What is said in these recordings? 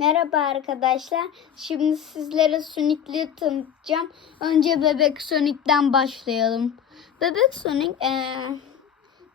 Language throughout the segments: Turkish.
Merhaba arkadaşlar. Şimdi sizlere Sonic'leri tanıtacağım. Önce Bebek Sonic'ten başlayalım. Bebek Sonic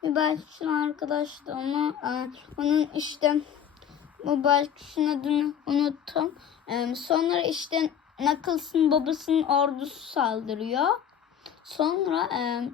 bir başkuşun arkadaştı ama eee, onun işte başkuşun adını unuttum. Eee, sonra işte Knuckles'ın babasının ordusu saldırıyor. Sonra eee,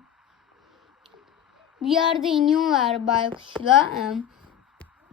bir yerde iniyorlar baykuşla. Eee,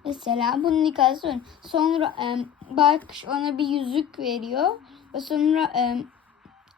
Mesela bunun hikayesi öyle. Sonra e, Baykuş ona bir yüzük veriyor. Ve sonra e,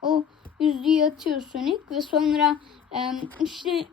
o yüzüğü atıyor Sonic. Ve sonra e, işte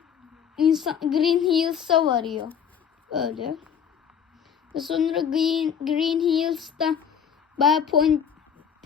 insan, Green Hills'a varıyor. Öyle. Ve sonra Green, Green Hills'ta Bay Point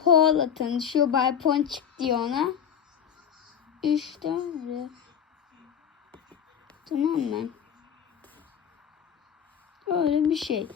Paul'la tanışıyor. Bay Ponçik diyor ona. İşte öyle. Tamam mı? Bir şey.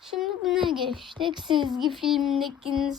Şimdi buna geçtik. Çizgi filmindeki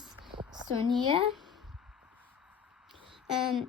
Sonic'e. Ee,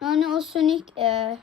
yani o Sonic e,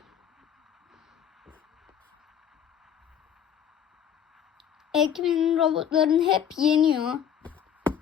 Eggman'in robotlarını hep yeniyor.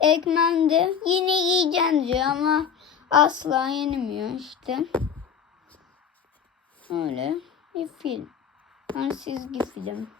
Eggman de yine yiyeceğim diyor ama asla yenemiyor işte. Öyle bir film. Yani çizgi film.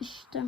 İşte.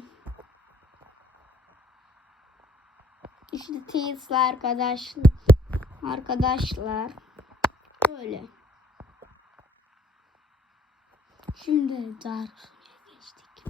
İşte Tails'la arkadaşlar. Arkadaşlar. Öyle. Şimdi Dark Sonic'e geçtik.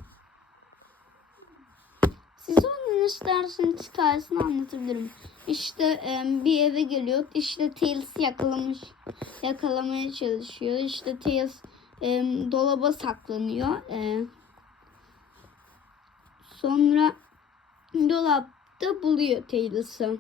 Size onun isterseniz hikayesini anlatabilirim. İşte e, bir eve geliyor. İşte Tails yakalamış. Yakalamaya çalışıyor. İşte Tails e, dolaba saklanıyor. E, sonra dolapta buluyor Tails'ı.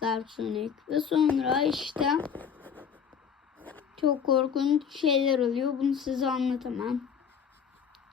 Dark Sonic. Ve sonra işte çok korkunç şeyler oluyor. Bunu size anlatamam.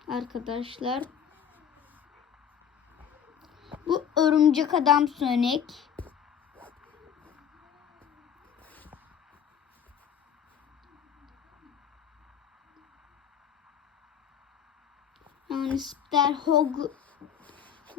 Arkadaşlar. Örümcek adam Sonic. Yani Spider-Hog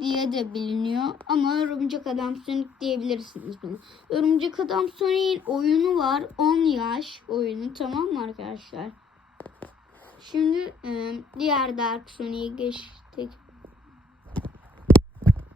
diye de biliniyor. Ama Örümcek Adam Sonic diyebilirsiniz bunu. Örümcek Adam Sonic'in oyunu var. 10 yaş oyunu tamam mı arkadaşlar? Şimdi e, diğer Dark Sonic'e geçtik.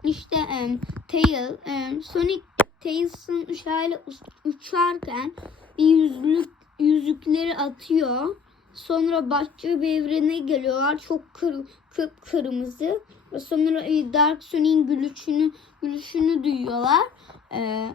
İşte e, Tail, e, Sonic Tails'ın uçağıyla uçarken bir yüzlük yüzükleri atıyor. Sonra başka bir evrene geliyorlar. Çok kır, kıpkırmızı. Ve sonra e, Dark Sonic'in gülüşünü, gülüşünü duyuyorlar. E,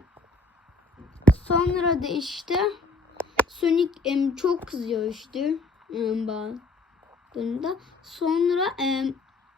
sonra da işte Sonic e, çok kızıyor işte. E, bazılarında. Sonra e,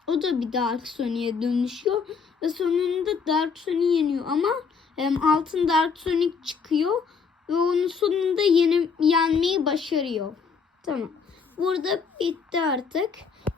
o da bir Dark Sonic'e dönüşüyor. Ve sonunda Dark Sonic yeniyor. Ama e, altın Dark Sonic çıkıyor. Ve onun sonunda yeni, yenmeyi başarıyor. Tamam. Burada bitti artık.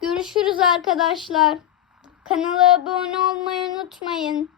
Görüşürüz arkadaşlar. Kanala abone olmayı unutmayın.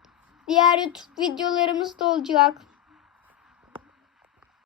Diğer YouTube videolarımız da olacak.